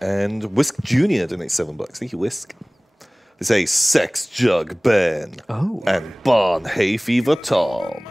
And Whisk Jr. donates seven bucks. Thank you, Whisk. They say Sex Jug Ben. Oh. And Barn Hay Fever Tom.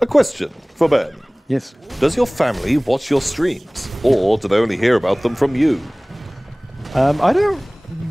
A question for Ben. Yes. Does your family watch your streams? Or do they only hear about them from you? Um, I don't.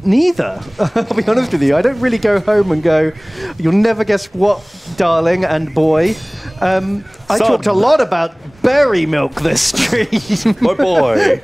Neither. I'll be honest with you. I don't really go home and go. You'll never guess what, darling and boy. Um, I Son. talked a lot about berry milk this stream. My boy.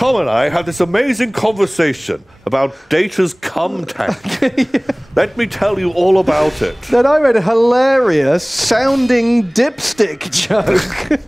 Tom and I had this amazing conversation about Data's cum tank. Let me tell you all about it. then I made a hilarious sounding dipstick joke.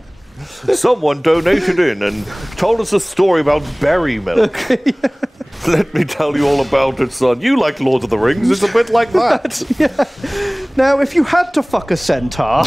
Someone donated in and told us a story about berry milk. Let me tell you all about it, son. You like Lord of the Rings. It's a bit like that. now, if you had to fuck a centaur,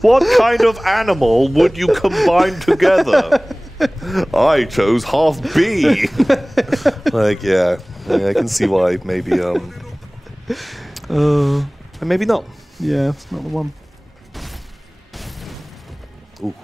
what kind of animal would you combine together? I chose half B. like, yeah, yeah, I can see why. Maybe, um, uh, and maybe not. yeah, it's not the one. Ooh.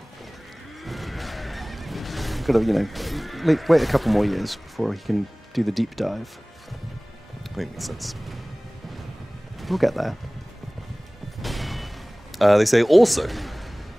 Gotta, you know, le- wait a couple more years before he can do the deep dive. I think makes sense. We'll get there. Uh, they say also,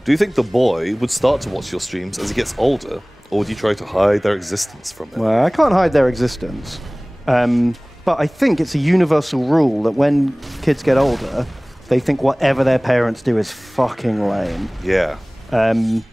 do you think the boy would start to watch your streams as he gets older, or would you try to hide their existence from him? Well, I can't hide their existence. Um, but I think it's a universal rule that when kids get older, they think whatever their parents do is fucking lame. Yeah. Um,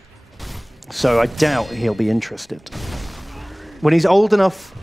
so I doubt he'll be interested. When he's old enough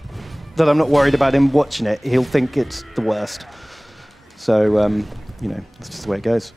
that I'm not worried about him watching it, he'll think it's the worst. So, um, you know, that's just the way it goes.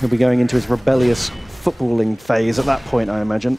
He'll be going into his rebellious footballing phase at that point, I imagine.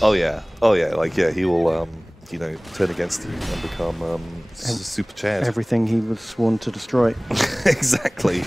Oh yeah. Oh yeah. Like yeah, he will, um, you know, turn against you and become um, super Chad. Everything he was sworn to destroy. exactly.